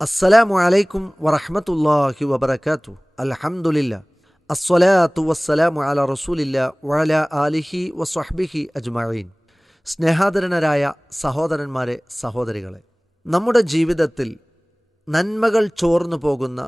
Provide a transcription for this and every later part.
അസ്സലാമു അലൈക്കും വറഹമത്തല്ലാഹി വബർക്കാത്തു അലഹമുല്ല അസ്വലാത്തു വസ്സലാമു അല റസൂലില്ല വഅല ആലിഹി വസ്വഹ്ബിഹി അജ്മഈൻ. സ്നേഹാദരനരായ സഹോദരന്മാരെ സഹോദരികളെ നമ്മുടെ ജീവിതത്തിൽ നന്മകൾ ചോർന്നു പോകുന്ന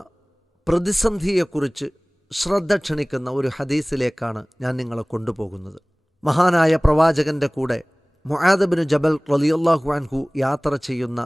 പ്രതിസന്ധിയെക്കുറിച്ച് ശ്രദ്ധ ക്ഷണിക്കുന്ന ഒരു ഹദീസിലേക്കാണ് ഞാൻ നിങ്ങളെ കൊണ്ടുപോകുന്നത്. മഹാനായ പ്രവാചകന്റെ കൂടെ മുഹാദബിന് ജബൽ റലിയല്ലാഹു അൻഹു യാത്ര ചെയ്യുന്ന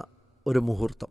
ഒരു മുഹൂർത്തം.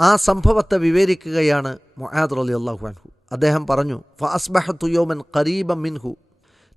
ആ സംഭവത്തെ വിവരിക്കുകയാണ് മൊഹാദ് അലി അള്ളാഹു അൻഹു. അദ്ദേഹം പറഞ്ഞു ഫഅസ്ബഹത്തു യോമൻ ഖരീബം മിൻഹു.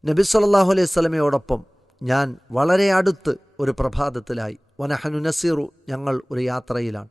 നബി സല്ലാഹു അലൈഹി സ്വലമയോടൊപ്പം ഞാൻ വളരെ അടുത്ത് ഒരു പ്രഭാതത്തിലായി. വനഹനു നസീറു. ഞങ്ങൾ ഒരു യാത്രയിലാണ്.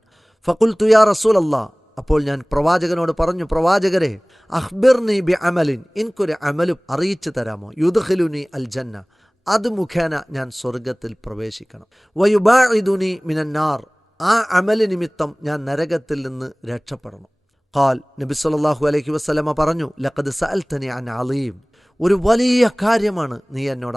ഫക്കുൽ തുയാ റസൂൽ അല്ലാ അപ്പോൾ ഞാൻ പ്രവാചകനോട് പറഞ്ഞു പ്രവാചകരെ അഹ്ബിർനി ബി അമലിൻ എനിക്കൊരു അമലും അറിയിച്ചു തരാമോ? യുദ്ഖിലുനി അൽ ജന്ന അത് മുഖേന ഞാൻ സ്വർഗത്തിൽ പ്രവേശിക്കണം. വയുബാഇദുനി മിനന്നാർ. ആ അമൽ നിമിത്തം ഞാൻ നരകത്തിൽ നിന്ന് രക്ഷപ്പെടണം. ഖാൽ നബി സല്ലല്ലാഹു അലൈഹി വസ്ലമ പറഞ്ഞു ലഖദ് സഅൽതനി അൻ അലീം. ഒരു വലിയ കാര്യമാണ് നീ എന്നോട്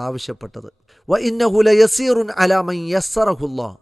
ആവശ്യപ്പെട്ടത്. വ ഇന്നഹുല യസീറുൻ അലാമൻ യസ്സറഹുല്ലാ.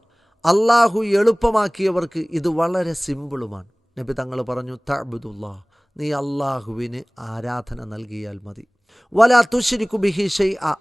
അള്ളാഹു എളുപ്പമാക്കിയവർക്ക് ഇത് വളരെ സിമ്പിളുമാണ്. നബി തങ്ങൾ പറഞ്ഞു തഅബുദുല്ലാ. നീ അള്ളാഹുവിന് ആരാധന നൽകിയാൽ മതി. വല തുശരിക്കു ബിഹിഷൈ അ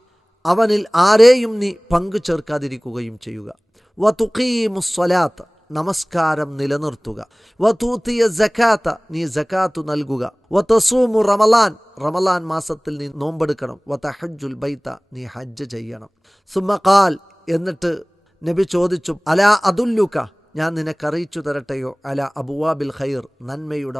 അവനിൽ ആരെയും നീ പങ്കു ചേർക്കാതിരിക്കുകയും ചെയ്യുക. വ തുഖീമുസ്സലാത്ത്. നമസ്കാരം നിലനിർത്തുക. വതൂത്തിയ ജക്കാത്ത നീ ജക്കാത്തു നൽകുക. വതസൂമു റമലാൻ റമലാൻ മാസത്തിൽ നീ നോമ്പെടുക്കണം. വതഹജ്ജുൽ ബൈത്ത നീ ഹജ്ജ് ചെയ്യണം. സുമഖാൽ എന്നിട്ട് നബി ചോദിച്ചു അലാ അതുല്ലുക? ഞാൻ നിനക്കറിയിച്ചു തരട്ടെയോ? അല അബുവാബിൽ ഖൈർ നന്മയുടെ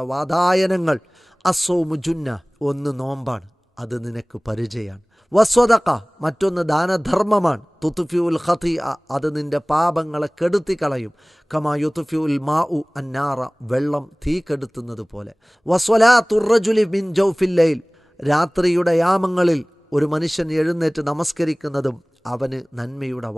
വാതായനങ്ങൾ. അസോമു ജുന്ന ഒന്ന് നോമ്പാണ്. അത് നിനക്ക് പരിചയമാണ്. വസ്വതക്ക മറ്റൊന്ന് ദാനധർമ്മമാണ്. തുതുഫിയുൽ ഖത്തി അത് നിന്റെ പാപങ്ങളെ കെടുത്തി കളയും കമാ യുത്തുഫ്യുൽ മാ ഉ അന്നാറ വെള്ളം തീ കെടുത്തുന്നത് പോലെ വസ്വലാ തുറജുലി മിൻ ജൗഫില്ലയിൽ രാത്രിയുടെ യാമങ്ങളിൽ ഒരു മനുഷ്യൻ എഴുന്നേറ്റ് നമസ്കരിക്കുന്നതും അവന് നന്മയുടെ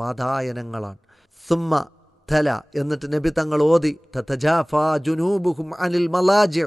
വാതായനങ്ങളാണ്. സുമ്മ തല എന്നിട്ട് നബി തങ്ങൾ ഓതി തതജാഫാ ജുനൂബുഹും അനിൽ മലാജി.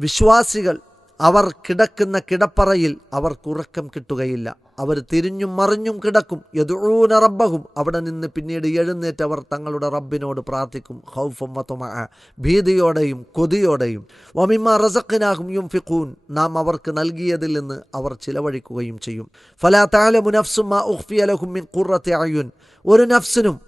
വിശ്വാസികൾ അവർ കിടക്കുന്ന കിടപ്പറയിൽ അവർക്കുറക്കം കിട്ടുകയില്ല. അവർ തിരിഞ്ഞും മറിഞ്ഞും കിടക്കും. യദൂന റബ്ബഹും. അവിടെ നിന്ന് പിന്നീട് എഴുന്നേറ്റ് അവർ തങ്ങളുടെ റബ്ബിനോട് പ്രാർത്ഥിക്കും. ഹൗഫും വത്തുമ ഭീതിയോടെയും കൊതിയോടെയും. വമിമ റസഖിനാഹും യും ഫിഖൂൻ നാം അവർക്ക് നൽകിയതിൽ നിന്ന് അവർ ചിലവഴിക്കുകയും ചെയ്യും. ഫലാ താലമു നഫ്സുമ ഉഖ്ഫിയലഹും മിൻ കുറത്തെ അയുൻ. ഒരു നഫ്സിനും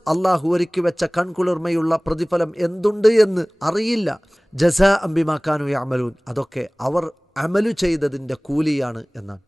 അള്ളാഹു ഒരുക്കി വെച്ച കൺകുളിർമയുള്ള പ്രതിഫലം എന്തുണ്ട് എന്ന് അറിയില്ല. ജസ അംബിമാക്കാനു അമലൂൻ അതൊക്കെ അവർ അമലു ചെയ്തതിന്റെ കൂലിയാണ് എന്നാണ്.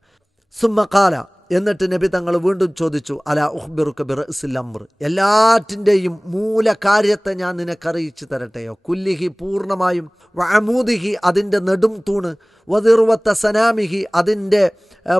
സുമ്മക്കാല എന്നിട്ട് നബി തങ്ങൾ വീണ്ടും ചോദിച്ചു അല ഉഹ്ബിറുക്ക് ബിറസില്ലംർ എല്ലാറ്റിന്റെയും മൂലകാര്യത്തെ ഞാൻ നിനക്കറിയിച്ചു തരട്ടെയോ? കുല്ലിഹി പൂർണമായും വഅമൂദിഹി അതിന്റെ നെടും തൂണ് വതിർവത്ത സനാമിഹി അതിന്റെ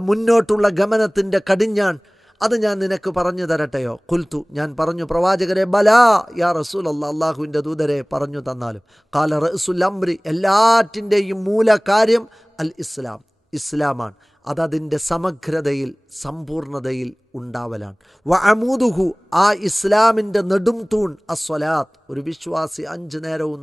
മുന്നോട്ടുള്ള ഗമനത്തിന്റെ കടിഞ്ഞാൻ അത് ഞാൻ നിനക്ക് പറഞ്ഞു തരട്ടെയോ? കുൽത്തു ഞാൻ പറഞ്ഞു പ്രവാചകരെ ബലാ യാ റസൂൽ അല്ല അള്ളാഹുവിന്റെ ദൂതരെ പറഞ്ഞു തന്നാലും. കാല റസുൽ അംബ്രി എല്ലാറ്റിന്റെയും മൂലകാര്യം അൽ ഇസ്ലാം. ഇസ്ലാമാണ്. അതതിന്റെ സമഗ്രതയിൽ സമ്പൂർണതയിൽ ഉണ്ടാവലാണ്. വഅമൂദുഹു ആ ഇസ്ലാമിന്റെ നെടും തൂൺ അസ്വലാത്ത് ഒരു വിശ്വാസി അഞ്ച് നേരവും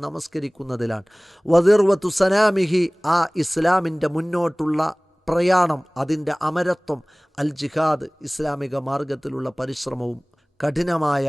നമസ്കരിക്കുന്നതിലാണ്. വതിർവത്തു സനാമിഹി ആ ഇസ്ലാമിന്റെ മുന്നോട്ടുള്ള പ്രയാണം അതിന്റെ അമരത്വം അൽ ജിഹാദ് ഇസ്ലാമിക മാർഗത്തിലുള്ള പരിശ്രമവും കഠിനമായ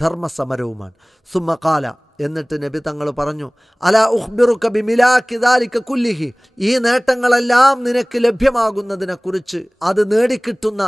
ധർമ്മസമരവുമാണ്. സുമ്മക്കാല എന്നിട്ട് നബി തങ്ങൾ പറഞ്ഞു അല ഉഹ്ബിറുക്ക ബിമിലാക്കിദാലിക്ക കുല്ലിഹി. ഈ നേട്ടങ്ങളെല്ലാം നിനക്ക് ലഭ്യമാകുന്നതിനെക്കുറിച്ച് അത് നേടിക്കിട്ടുന്ന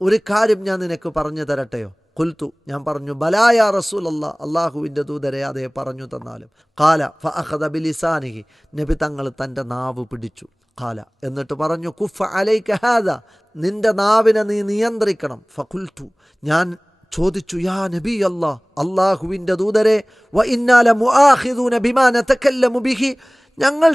ഒരു കാര്യം ഞാൻ നിനക്ക് പറഞ്ഞു തരട്ടെയോ? കുൽത്തു ഞാൻ പറഞ്ഞു ബലായ റസൂൽ അല്ല അള്ളാഹുവിന്റെ ദൂതരെ അതേ പറഞ്ഞു തന്നാലും. കാല ഫഅഖദ ബിലിസാനിഹി. നബി തങ്ങൾ തന്റെ നാവ് പിടിച്ചു. കാല എന്നിട്ട് പറഞ്ഞു കുഫ അലൈക ഹാദ. നിന്റെ നാവിനെ നീ നിയന്ത്രിക്കണം. ഫകുൽത്തു ഞാൻ ചോദിച്ചു യാ നബി അല്ലാ അള്ളാഹുവിന്റെ ദൂതരെ വ ഇന്നാല മുആഖിദൂന ബിമാ നതകല്ലമു ബിഹി. ഞങ്ങൾ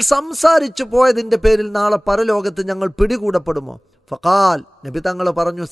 സംസാരിച്ചു പോയതിന്റെ പേരിൽ നാളെ പരലോകത്ത് ഞങ്ങൾ പിടികൂടപ്പെടുമോ? ഫഖാൽ നബി തങ്ങൾ പറഞ്ഞു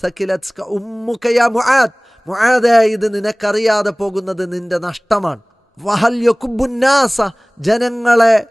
മുആദ്. ഇത് നിനക്കറിയാതെ പോകുന്നത് നിന്റെ നഷ്ടമാണ്. വഹൽ ജനങ്ങളെ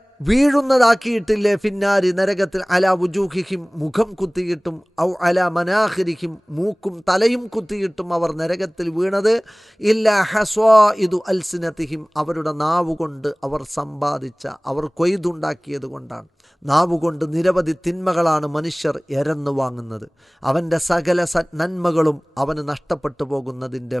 വീഴുന്നതാക്കിയിട്ടില്ലേ ഫിന്നാരി? നരകത്തിൽ അല വുജൂഹിഹിം മുഖം കുത്തിയിട്ടും ഔ അല മനാഹിരിഹിം മൂക്കും തലയും കുത്തിയിട്ടും അവർ നരകത്തിൽ വീണത്. ഇല്ല ഹസ്വാ ഇതു അൽസിനത്തിഹിം അവരുടെ നാവുകൊണ്ട് അവർ സമ്പാദിച്ച അവർ കൊയ്തുണ്ടാക്കിയത് കൊണ്ടാണ്. നാവുകൊണ്ട് നിരവധി തിന്മകളാണ് മനുഷ്യർ എരന്നു വാങ്ങുന്നത്. അവന്റെ സകല നന്മകളും അവന് നഷ്ടപ്പെട്ടു പോകുന്നതിന്റെ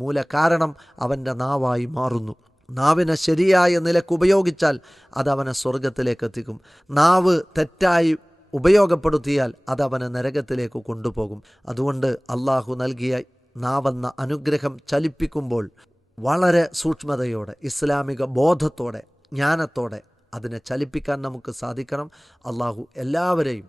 മൂല കാരണം അവന്റെ നാവായി മാറുന്നു. നാവിനെ ശരിയായ നിലയ്ക്ക് ഉപയോഗിച്ചാൽ അത് അവനെ സ്വർഗത്തിലേക്ക് എത്തിക്കും. നാവ് തെറ്റായി ഉപയോഗപ്പെടുത്തിയാൽ അത് അവനെ നരകത്തിലേക്ക് കൊണ്ടുപോകും. അതുകൊണ്ട് അള്ളാഹു നൽകിയ നാവെന്ന അനുഗ്രഹം ചലിപ്പിക്കുമ്പോൾ വളരെ സൂക്ഷ്മതയോടെ ഇസ്ലാമിക ബോധത്തോടെ ജ്ഞാനത്തോടെ അതിനെ ചലിപ്പിക്കാൻ നമുക്ക് സാധിക്കണം. അള്ളാഹു എല്ലാവരെയും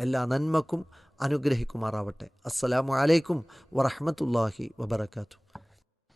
എല്ലാ നന്മക്കും അനുഗ്രഹിക്കുമാറാവട്ടെ. അസ്സലാമു അലൈക്കും വറഹമത്തല്ലാഹി വബർക്കാത്തു